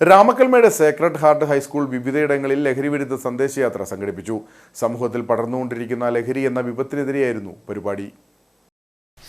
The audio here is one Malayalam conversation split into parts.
രാമക്കൽമേട് സേക്രഡ് ഹാർട്ട് ഹൈസ്കൂൾ വിവിധയിടങ്ങളിൽ ലഹരിവിരുദ്ധ സന്ദേശയാത്ര സംഘടിപ്പിച്ചു. സമൂഹത്തിൽ പടർന്നുകൊണ്ടിരിക്കുന്ന ലഹരി എന്ന വിപത്തിനെതിരെയായിരുന്നു പരിപാടി.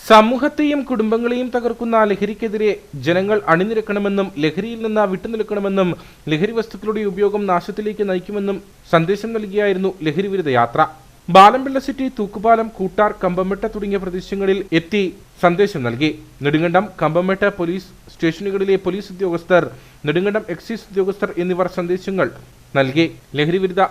സമൂഹത്തെയും കുടുംബങ്ങളെയും തകർക്കുന്ന ലഹരിക്കെതിരെ ജനങ്ങൾ അണിനിരക്കണമെന്നും ലഹരിയിൽ നിന്ന് വിട്ടുനിൽക്കണമെന്നും ലഹരി വസ്തുക്കളുടെ ഉപയോഗം നാശത്തിലേക്ക് നയിക്കുമെന്നും സന്ദേശം നൽകിയായിരുന്നു ലഹരി വിരുദ്ധ യാത്ര. ബാലംപിള്ള സിറ്റി തൂക്കുപാലം കൂട്ടാർ കമ്പമെട്ട തുടങ്ങിയ പ്രദേശങ്ങളിൽ എത്തി സന്ദേശം നൽകി. നെടുങ്കണ്ടം കമ്പമെട്ട പോലീസ് സ്റ്റേഷനുകളിലെ പോലീസ് ഉദ്യോഗസ്ഥർ നെടുങ്കണ്ടം എക്സൈസ് ഉദ്യോഗസ്ഥർ എന്നിവർ സന്ദേശങ്ങൾ നൽകി. ലഹരിവിരുദ്ധ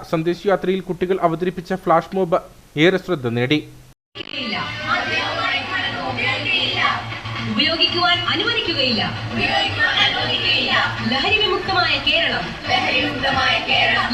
സന്ദേശയാത്രയിൽ കുട്ടികൾ അവതരിപ്പിച്ച ഫ്ലാഷ് മോബ് ഏറെ ശ്രദ്ധ നേടി. ഉപയോഗിക്കുവാൻ അനുവദിക്കുകയില്ല. ലഹരി വിമുക്തമായ കേരളം. ലഹരി വിമുക്തമായ ഭാരതം.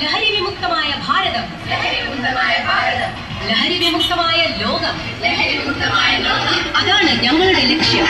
ലഹരി വിമുക്തമായ ലോകം. അതാണ് ഞങ്ങളുടെ ലക്ഷ്യം.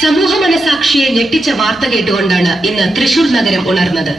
സമൂഹ മനസാക്ഷിയെ ഞെട്ടിച്ച വാർത്ത കേട്ടുകൊണ്ടാണ് ഇന്ന് തൃശൂർ നഗരം ഉണർന്നത്.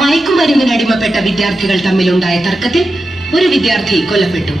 മയക്കുമരുന്നിന് അടിമപ്പെട്ട വിദ്യാർത്ഥികൾ തമ്മിലുണ്ടായ തർക്കത്തിൽ ഒരു വിദ്യാർത്ഥി കൊല്ലപ്പെട്ടു.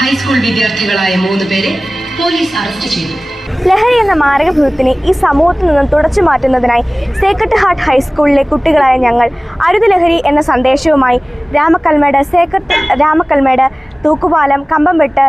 ഹൈസ്കൂൾ വിദ്യാർത്ഥികളായ മൂന്ന് പേരെ പോലീസ് അറസ്റ്റ് ചെയ്തു. ലഹരി എന്ന മാരകഭൂതത്തിനെ ഈ സമൂഹത്തിൽ നിന്നും തുടച്ചു മാറ്റുന്നതിനായി സേക്രട്ട് ഹാർട്ട് ഹൈസ്കൂളിലെ കുട്ടികളായ ഞങ്ങൾ അരുത് ലഹരി എന്ന സന്ദേശവുമായി രാമക്കൽമേട് സേക്രട്ട് രാമക്കൽമേട് തൂക്കുപാലം കമ്പംവെട്ട്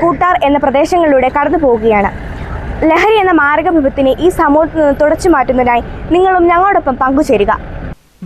കൂട്ടാർ എന്ന പ്രദേശങ്ങളിലൂടെ കടന്നു പോവുകയാണ്. ലഹരി എന്ന മാരകഭൂതത്തിനെ ഈ സമൂഹത്തിൽ നിന്ന് തുടച്ചു മാറ്റുന്നതിനായി നിങ്ങളും ഞങ്ങളോടൊപ്പം പങ്കുചേരുക.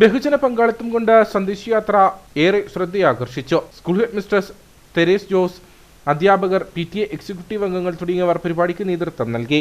ബഹുജന പങ്കാളിത്തം കൊണ്ട് സന്ദേശയാത്ര ഏറെ ശ്രദ്ധയാകർഷിച്ചു. School head mistress Theres Jose അധ്യാപകർ പി ടി എ എക്സിക്യൂട്ടീവ് അംഗങ്ങൾ തുടങ്ങിയവർ പരിപാടിക്ക് നേതൃത്വം നൽകി.